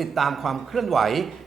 ติดตามความเคลื่อนไหว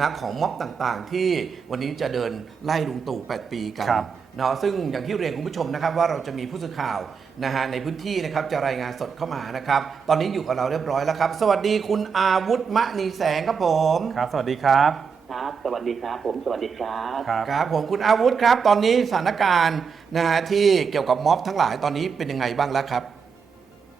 นะของม็อบต่างๆ ที่วันนี้จะเดินไล่ลุงตู่ 8 ปีกันครับ เนาะซึ่งอย่างที่เรียนคุณผู้ชมนะครับว่าเราจะมีผู้สื่อข่าวนะฮะในพื้นที่นะครับจะรายงานสดเข้ามานะครับ ตอนนี้อยู่กับเราเรียบร้อยแล้วครับ สวัสดีคุณอาวุธมะนีแสงครับผมครับ สวัสดีครับครับ สวัสดีครับผมสวัสดีครับครับ ครับผมคุณอาวุธครับ ตอนนี้สถานการณ์นะฮะที่เกี่ยวกับม็อบทั้งหลายตอนนี้เป็นยังไงบ้างแล้วครับ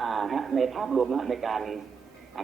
อ่าฮะในภาพรวมนะฮะในการอ่า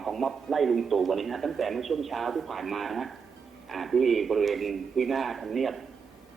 ของม็อบไล่ลุงตู่วันนี้นะฮะตั้งแต่เมื่อช่วงเช้าที่ผ่านมานะฮะอ่าที่บริเวณที่หน้าทำเนียบ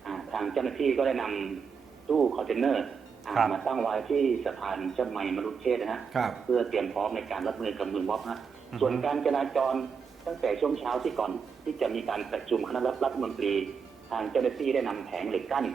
อ่าทางเจ้าหน้าที่ก็ได้นำตู้คอนเทนเนอร์อ่าครับมาตั้งไว้ที่สะพานเจ้าไมมรุเชษฐ์นะฮะครับเพื่อเตรียมพร้อมในการรับมือกับมือม็อบฮะอือฮึส่วนการจราจรตั้งแต่ช่วงเช้าที่ก่อนที่จะมีการประชุมคณะรัฐมนตรี ทางเจ้าหน้าที่ได้นำแผงเหล็กกั้น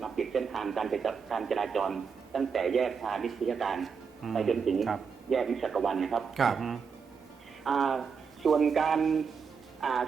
มาปิดเส้นทางการจราการจราจรตั้งแต่แยกพาณิชยการอืมไปจนถึงครับแยกวิศกวันนะครับครับ อืมอ่าส่วนการอ่า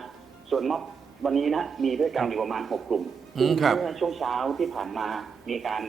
ส่วนม็อบวันนี้นะมีด้วยกันครับอยู่ประมาณหกกลุ่มอืมครับ เมื่อช่วงเช้าที่ผ่านมามีการ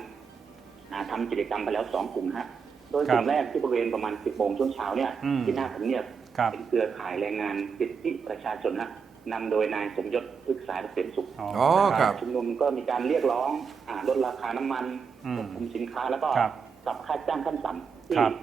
อ่าทำกิจกรรมไปแล้วสองกลุ่มฮะโดยกลุ่มแรกที่บริเวณประมาณสิบโมงช่วงเช้าเนี่ยอืม ที่หน้าทำเนียบ ครับเป็นเครือข่ายแรงงานสิทธิประชาชนฮะนำโดยนายสมยศพฤกษาเกษมสุขอ๋ออ๋อครับ ชุมนุมก็มีการเรียกร้องอาลดราคาน้ำมันอืม ควบคุมสินค้าแล้วก็ครับปรับค่าจ้างขั้นต่ำที่ครับ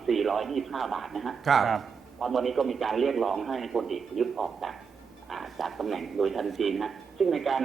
425 บาทนะฮะ ครับ ครับ ตอนวันนี้ก็มีการเรียกร้องให้พลเอกประยุทธ์ออกจากอ่าจากตำแหน่งโดยทันทีนะฮะซึ่งในการ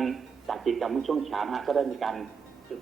จัดกิจกรรมเมื่อช่วงเช้านะฮะก็ได้มีการจุด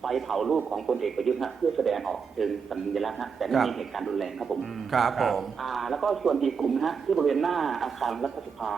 ไฟเผารูปของพลเอกประยุทธ์ฮะเพื่อแสดงออกเชิงสัญลักษณ์ฮะแต่ไม่ครับมีเหตุการณ์รุนแรงครับผมอืมครับผมอ่า แล้วก็ส่วนอีกกลุ่มนะฮะที่บริเวณหน้าอาคารรัฐสภา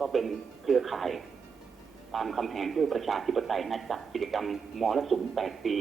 ก็เป็นเครือข่าย ตามคำแหงเพื่อประชาธิปไตยนะจัดกิจกรรมมรสุม8ปี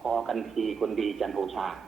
พอกันทีคนดีจันโอชาครับอ่า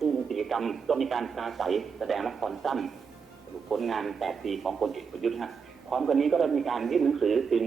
ซึ่งกิจกรรมก็มีการปราศัยแสดงละครสั้นสรุปผลงาน 8 ปีของพลเอกประยุทธ์ฮะพร้อมกันนี้ก็ได้มีการยื่นหนังสือถึง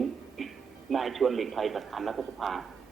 นายชวนหลีกภัยประธานรัฐสภา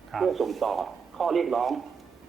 ครับเพื่อส่งต่อข้อเรียกร้อง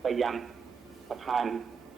ไปยังประธาน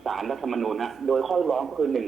สารรัฐธรรมนูญนะโดยข้อเรียกร้องก็คือหนึ่ง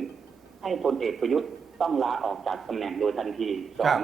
ให้พลเอกประยุทธ์ต้องลาออกจากตำแหน่งโดยทันทีสอครังบ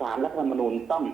สารรัฐธรรมนูญต้อง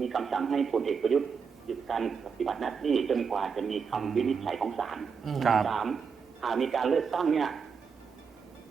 มีคำสั่งให้พลเอกประยุทธ์ หยุดการปฏิบัติหน้าที่จนกว่าจะมีคำวินิจฉัยของศาลอืมครับ สามหากมีการเลือกตั้งเนี่ย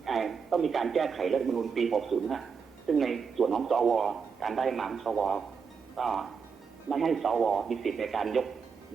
เอ่อต้องมีการแก้ไขรัฐธรรมนูญปี 60ฮะซึ่งในส่วนของสวการได้มาของสวก็ไม่ให้สวมีสิทธิ์ในการยก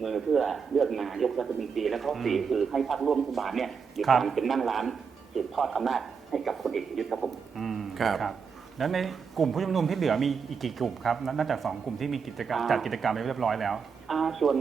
มือเพื่อเลือกนายกรัฐมนตรีและข้อสี่อืมคือให้พรรคร่วมรัฐบาลเนี่ยอยู่ครับ การเป็นนั่งร้านสืบทอดอำนาจให้กับพลเอกประยุทธ์ครับผม อืมครับครับ แล้วในกลุ่มผู้ชุมนุมที่เหลือมีอีกกี่กลุ่มครับนอกจากสองกลุ่มที่มีกิจกรรมอ่าจัดกิจกรรมไปเรียบร้อยแล้วอ่าส่วน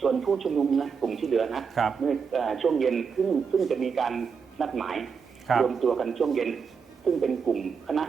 ส่วนผู้ชุมนุมนะกลุ่มที่เหลือนะครับเมื่อเอ่อช่วงเย็นซึ่งซึ่งจะมีการนัดหมายครับรวมตัวกันช่วงเย็น ซึ่งเป็นกลุ่มคณะ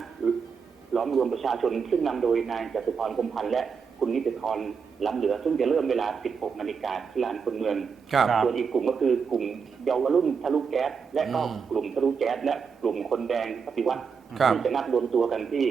ล้อมรวมประชาชนซึ่งนำโดยนายจตุพรพรหมพันธ์และคุณนิติธรล้ำเหลือ ซึ่งจะเริ่มเวลา 16 นาฬิกาที่ลานคนเมืองครับครับส่วนอีกกลุ่มก็คือกลุ่มเยาวรุ่นทะลุแก๊ส และก็อืมกลุ่มทะลุแก๊สและกลุ่มคนแดงปฏิวัติ ครับ ที่จะนัดรวมตัวกันที่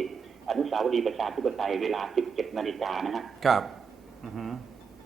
อนุสาวรีย์ประชาธิปไตยเวลา 17 นาฬิกานะฮะครับอือฮึ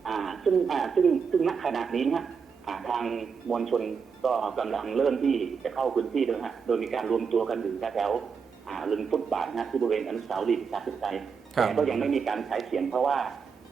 อ่า ซึ่งอ่าซึ่งซึ่งณขณะนี้นะฮะอ่าทางมวลชนก็กำลังเริ่มที่จะเข้าพื้นที่แล้วฮะโดยมีการรวมตัวกันอยู่แถวๆอ่าริมฟุตบาทนะฮะที่บริเวณอนุสาวรีย์ประชาธิปไตย ครับ แต่ก็ยังไม่มีการใช้เสียงเพราะว่า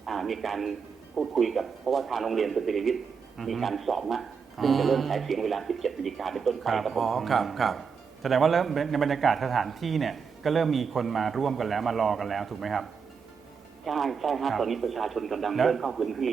อ่ามีการพูดคุยกับเพราะว่าทางโรงเรียนสตรีวิทย์อือฮึมีการสอบนะซึ่งจะเริ่มใช้เสียงเวลา 17นาฬิกาเป็นต้นไปครับครับผอ๋อมครับครับแส ดงว่าเริ่มในบรรยากาศสถานที่เนี่ยก็เริ่มมีคนมาร่วมกันแล้วมารอกันแล้วถูกไหมครับ ใช่ใช่ครัฮะบตอนนี้ประชาชนกำลังแล้วเริ่มเข้าพื้นที่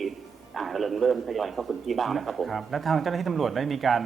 อ่าเริ่มเริ่มทยอยเข้าพื้นที่บ้างนะครับผมครับแล้วทางเจ้าหน้าที่ตำรวจได้มีการ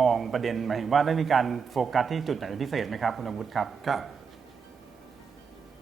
มองประเด็นหมายถึงว่าได้มีการโฟกัสที่จุดไหนเป็นพิเศษไหมครับคุณอาวุธครับครับ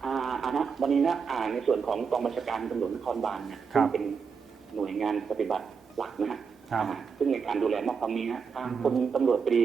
อ่าอ่านะวันนี้นะอ่าในส่วนของกองบัญชาการตำรวจนครบาลเนี่ยครับซึ่งเป็นหน่วยงานปฏิบัติหลักนะฮะครับอ่าซึ่งในการดูแลมอบครั้งนี้ฮะทางอือฮึพลตำรวจตรี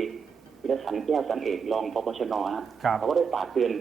พิรสันแก้วสันเอกรองปปชนฮะครับเขาก็ได้ฝากเตือน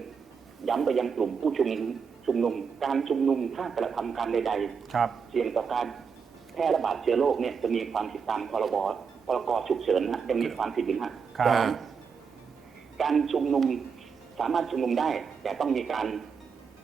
ย้ำไปยังกลุ่มผู้ชุมนุมชุมนุม การชุมนุมถ้ากระทำการใดครับๆเสี่ยงต่อการแพร่ระบาดเชื้อโรคเนี่ยจะมีความผิดตามพรบพรกฉุกเฉินนะฮะจะมีความผิดอยู่นะฮะครับสองการชุมนุมสามารถชุมนุมได้ แต่ต้องมีการ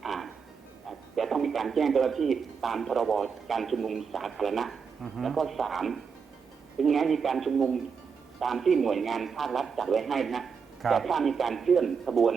อ่าอ่าแต่ต้องมีการแจ้งเจ้าหน้าที่ตามพรบการชุมนุมสาธารณะอือฮึแล้วก็สามถึงแม้มีการชุมนุม ตามที่หน่วยงานภาครัฐจัดไว้ให้นะฮะครัแต่บถ้ามีการเคลื่อนขบวน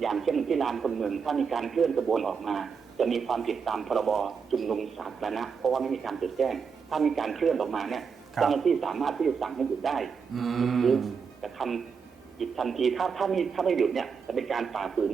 อย่างเช่นที่ลานคนเมือง ถ้ามีการเคลื่อนขบวนออกมา จะมีความผิดตามพรบชุมนุมสาธารณะเพราะว่าไม่มีการจดแจ้ง ถ้ามีการเคลื่อนออกมาเนี่ยครับเจ้าหน้าที่สามารถที่จะสั่งให้หยุดได้อืหรือมกระทำหยุดทันทีถ้าถ้าไม่ถ้าไม่หยุดเนี่ยจะเป็นการฝ่าฝืน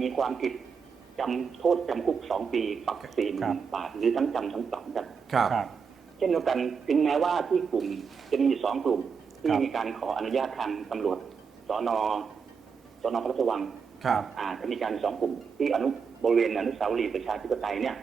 มีความผิดจำโทษจำคุกสองปีปรับสี่หครัมื่บนบาทหรือทั้งจำทั้งปรับครับครับครับเช่นเดียวกันถึงแม้ว่าที่กลุ่มจะมีอยู่สองกลุ่มที่ครับมีการขออนุญาตทางตำรวจสนสนพระราชวังครับอ่าจะมีการสองกลุ่มที่อนุบริเวณอนุสาวรีย์ประชาธิปไตยเนี่ย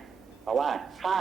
เพราะว่าถ้า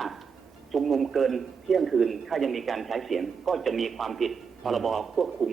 ชุมนุมเกินเที่ยงคืน ถ้ายังมีการใช้เสียงก็จะมีความผิดพรบควบคุม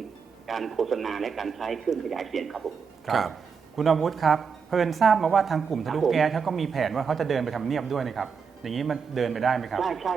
การโฆษณาและการใช้เครื่องขยายเสียงครับผมครับ คุณอาวุธครับ เพิ่นทราบมาว่าทางกลุ่มทะลุครับผมแก๊สเขาก็มีแผนว่าเขาจะเดินไปทำเนียบด้วยนะครับ อย่างนี้มันเดินไปได้ไหมครับ ใช่ใช่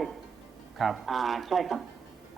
ครับ อ่าใช่ครับ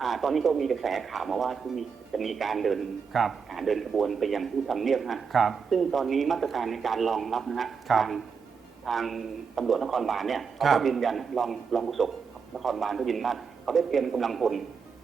อ่า ตอนนี้ก็มีกระแสข่าวมาว่าที่มีจะมีการเดินครับ อ่าเดินขบวนไปยังผู้ทำเนียบฮะ ครับ ซึ่งตอนนี้มาตรการในการรองรับนะฮะครับทางทางตำรวจนครบาลเนี่ยเขาครัก็บ ยืนยันรองรองผู้สกนครบาลก็ยืนยันเขาได้เตรียมกำลังพล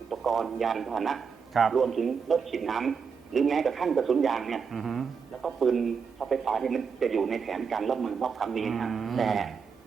อุปกรณ์ยานพาหนะครับ รวมถึงรถฉีดน้ำหรือแม้กระทั่งกระสุนยางเนี่ย อือฮึ แล้วก็ปืนช็อตไฟฟ้าเนี่ยมันจะอยู่ในแผนการรับมือรอบครั้งนี้นะฮะอืม แต่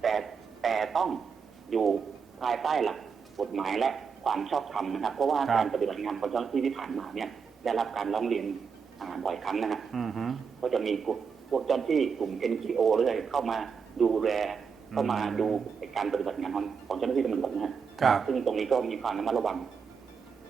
แต่แต่ต้องอยู่ภายใต้หลัก กฎหมายและความชอบธรรมนะครับ เพราะว่าการปฏิบัติงานของเจ้าหน้าที่ที่ผ่านมาเนี่ยได้รับการร้องเรียนอ่าบ่อยครั้งนะฮะอือฮึ ก็จะมีพวกพวกเจ้าหน้าที่กลุ่ม NGO เรื่อยเข้ามาดูแลเข้ามาดูการปฏิบัติงานของของเจ้าหน้าที่ตำรวจนะฮะครับซึ่งตรงนี้ก็มีความระมัดระวัง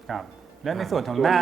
ครับ แล้วในส่วนของหน้า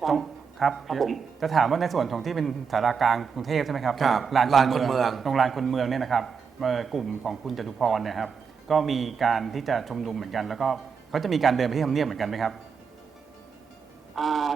ส่วนตรงครับครับผม จะถามว่าในส่วนของที่เป็นสารากลางกรุงเทพใช่ไหมครับครับลานลานคนเมือง ตรงลานคนเมืองเนี่ยนะครับเอ่อกลุ่มของคุณจตุพรเนี่ยครับ ก็มีการที่จะชุมนุมเหมือนกัน แล้วก็เขาจะมีการเดินไปที่ทำเนียบเหมือนกันไหมครับ อ่า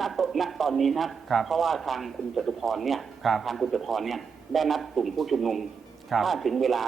ณตณตอนนี้นะ ครับเพราะว่าทางคุณจตุพรเนี่ย ครับทางคุณจตุพรเนี่ย ได้นัดกลุ่มผู้ชุมนุม ครับ ถ้าถึงเวลา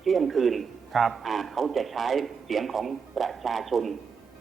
เที่ยงคืน ครับ อ่าเขาจะใช้เสียงของประชาชน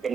เป็น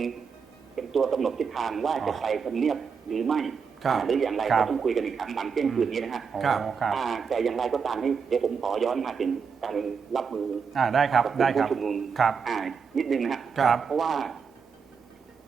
เป็นตัวกำหนดทิศทางว่าจะไปทำเนียบหรือไม่ครับอ่า หรืออย่างไรครัก็บต้องคุยกันอีกครั้งหลังเที่ยงคืนนี้นะฮะโอ้ครับครับอ่าแต่อย่างไรก็ตามนี่เดี๋ยวผมขอย้อนมาถึงการรับมืออ่าได้ครับกับกลุ่ได้มครับผู้ชุมนุมครับอ่านิดนึงนะฮะครับเพราะว่า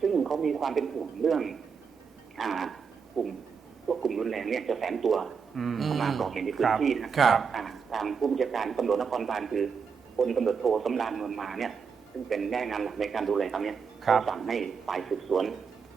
ซึ่งเขามีความเป็นห่วงเรื่อง อ่ากลุ่มพวกกลุ่มรุนแรงเนี่ยจะแฝงตัวอืมอืเข้ามาก่อเหตุในพื้นที่นะครับอ่าทางผู้บัญชาการตำรวจนครบาลคือพลตำรวจโทสำราญนวลมาเนี่ย ซึ่งเป็นแม่งานหลักในการดูแลครั้งเนี้ยครับเขาสั่งให้ฝ่ายสืบสวน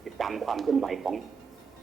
ติดตามความเคลื่อนไหวของ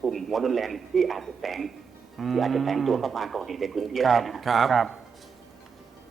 กลุ่มหัวรุนแรงที่อาจจะแฝงที่อาจจะแฝงตัวเข้ามาก่อเหตุในพื้นที่ครัได้บนะฮะครับ ครับ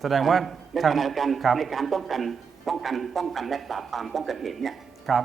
แสดงว่าในทางขณะเดียวกันครับในการป้องกันป้องกันป้องกันและปราบปรามป้องกันเหตุเนี่ยครับ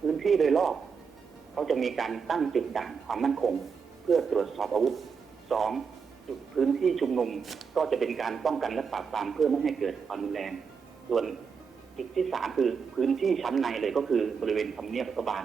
พื้นที่โดยรอบเขาจะมีการตั้งจุดด่านความมั่นคง เพื่อตรวจสอบอาวุธสองจุดพื้นที่ชุมนุมก็จะเป็นการป้องกันและปราบปรามเพื่อไม่ให้เกิดความรุนแรง ส่วนจุดที่สามคือพื้นที่ชั้นในเลยก็คือบริเวณทำเนียบรัฐบาล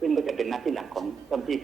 ซึ่งก็จะเป็นหน้าที่หลักของเจ้าหน้าที่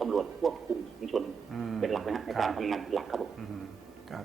ตำรวจควบคุมฝูงชนอืมเป็นหลักนะฮะในคการัรบทำงานเป็นหลักครับผมอืมครับ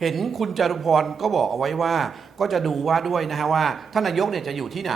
เห็นคุณจารุพรก็บอกเอาไว้ว่าก็จะดูว่าด้วยนะฮะว่าท่านนายกเนี่ยจะอยู่ที่ไหน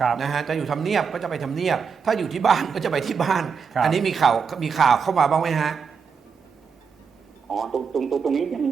ครับนะฮะจะอยู่ทำเนียบก็จะไปทำเนียบ ถ้าอยู่ที่บ้านก็จะไปที่บ้านครับอันนี้มีข่าวมีข่าวเข้ามาบ้างไหมฮะอ๋อตรงตรงตรงตรงนี้ยัง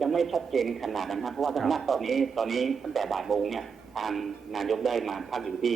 ยังไม่ชัดเจนขนาดนั้นครับเพราะว่าครับณตอนนี้ตอนนี้ตั้งแต่บ่ายโมงเนี่ยทางนายกได้มาพักอยู่ที่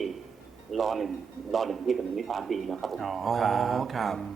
รอหนึ่งรอหนึ่งที่ถนนวิภาวดีนะครับผม อ๋ออ๋อครับครับอืม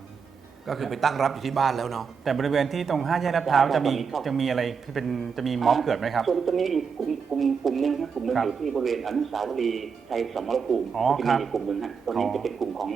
ก็คือไปตั้งรับอยู่ที่บ้านแล้วเนาะ แต่บริเวณที่ตรงห้าแยกลาดพร้าวครับจะมีครับ จะมีอะไรที่เป็นจะมีม็อบเกิดไหมครับ ส่วนจะมีอีกกลุ่มกลุ่มกลุ่มหนึ่งนะกลุ่มหนึ่งครับอยู่ที่บริเวณอนุสาวรีย์ชัยสมรภูมิอ๋อก็จะครัมีบอีกกลุ่มหนึ่งฮะตัวนี้อ๋อ จะเป็นกลุ่มของ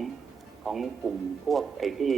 ของกลุ่มพวกไอ้ที่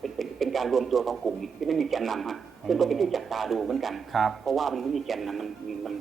เป็นเป็นเป็นการรวมตัวของกลุ่มที่ไม่มีแกนนำฮะซึ่งก็เป็นที่จับตาดูเหมือนกัน ครับ เพราะว่ามันไม่มีแกนนำมันมัน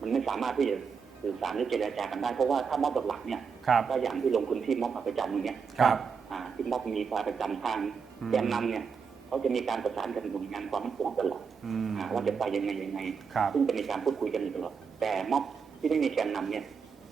มันไม่สามารถที่จะ สื่อสารหรือเจรจากันได้เพราะว่าถ้าม็อบหลักๆเนี่ยครับ ก็อย่างที่ลงพื้นที่ม็อบมาประจำอย่างเงี้ยครับ อ่าที่ม็อบมีมาประจำทางอืม แกนนำเนี่ยเขาจะมีการประสานกันหน่วยงานความมั่นคงตลอดอืมอ่าว่าจะไปยังไงยังไง ครับซึ่งจะมีการพูดคุยกันอยู่ตลอดแต่ม็อบที่ไม่มีแกนนำเนี่ย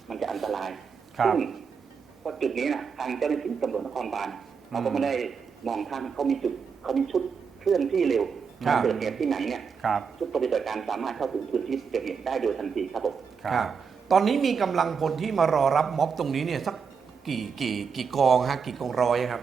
มันจะอันตรายครับซึ่งก็จุดนี้นะทางเจ้าหน้าที่ตำรวจนครบาลเขาก็ไม่ได้มองข้ามเขามีจุดเขามีชุดเคลื่อนที่เร็วครัถ้าบเกิดเหตุที่ไหนเนี่ย ครับ ชุดปฏิบัติการสามารถเข้าถึงพื้นที่เกิดเหตุได้โดยทันทีครับผม ครับ ตอนนี้มีกำลังพลที่มารอรับม็อบตรงนี้เนี่ยสักกี่กี่กี่กองฮะกี่กองร้อยครับ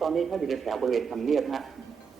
ตอนนี้ถ้าอยู่ในแถวบริเวณทำเนียบฮะ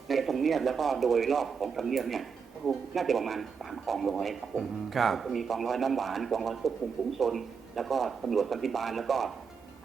ในทำเนียบแล้วก็โดยรอบของทำเนียบเนี่ยก็น่าจะประมาณสามกองร้อยครับผมครับจะมีกองร้อยน้ำหวานกองร้อยควบคุมฝูงชนแล้วก็ตำรวจสันติบาลแล้วก็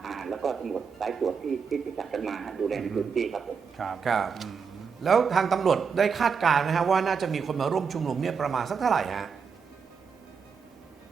อ่าแล้วก็ตำรวจสายตรวจที่ที่ที่จัดกันมาฮะดูแลในพื้นที่ครับผม ครับครับอืมแล้วทางตำรวจได้คาดการณ์นะฮะว่าน่าจะมีคนมาร่วมชุมนุมเนี่ยประมาณสักเท่าไหร่ฮะ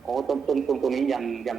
โอ้ตรงตรงตรงตรงนี้ยังยัง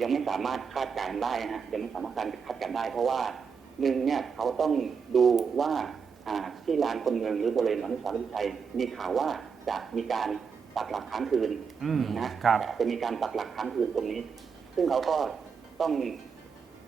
ยังไม่สามารถคาดการณ์ได้ฮะยังไม่สามารถการคาดการณ์ได้ เพราะว่าหนึ่งเนี่ยเขาต้องดูว่าอ่าที่ลานคนเมืองหรือบริเวณอนุสาวรีย์ชัยมีข่าวว่าจะมีการปักหลักค้างคืนอืมนะครับจะมีการปักหลักค้างคืนตรงนี้ ซึ่งเขาก็ต้อง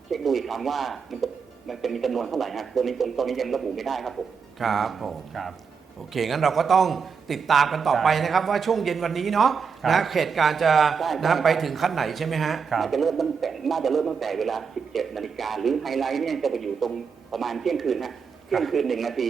เช็คดูอีกครั้งว่ามันจะมันจะมีจำนวนเท่าไหร่ฮะตัวนี้ตรงนี้ยังระบุไม่ได้ครับผมครับผมครับ โอเค งั้นเราก็ต้องติดตามกันต่อไปนะครับ ว่าช่วงเย็นวันนี้เนาะครับนะเหตุการณ์จะใช่นะใช่ไปถึงขั้นไหนใช่ไหมฮะ ครับ น่าจะเริ่มตั้งแต่น่าจะเริ่มตั้งแต่เวลา 17 นาฬิกาหรือไฮไลท์เนี่ยจะไปอยู่ตรงประมาณเที่ยงคืนฮะเที่ยงคืนหนึ่งนาที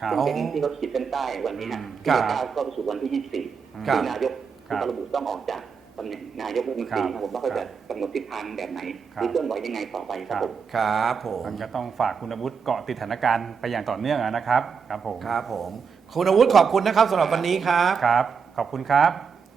ครับ ซึ่งเป็นที่เขาขีดเส้นใต้วันนี้ฮะอืมที่จะก้าวเข้าไปสู่วันที่ 24 ครับ ที่นายกครับที่ระบุต้องออกจาก ตำแหน่งนายกรัฐมนตรีครับนะผมว่าเขาจะกำหนดทิศทางแบบไหนครับ หรือเคลื่อนไหวยังไงต่อไปครับผม ครับผมมันก็ต้องฝากคุณอาวุธเกาะติดสถานการณ์ไปอย่างต่อเนื่องอะนะครับ ครับผมครับผม คุณอาวุธขอบคุณนะครับสำหรับวันนี้ครับ ครับ ขอบคุณครับ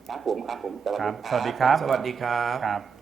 ครับผมครับผม สวัสครัดีบ ครับ สวัสดีครับ สวัสดีครับ ครับ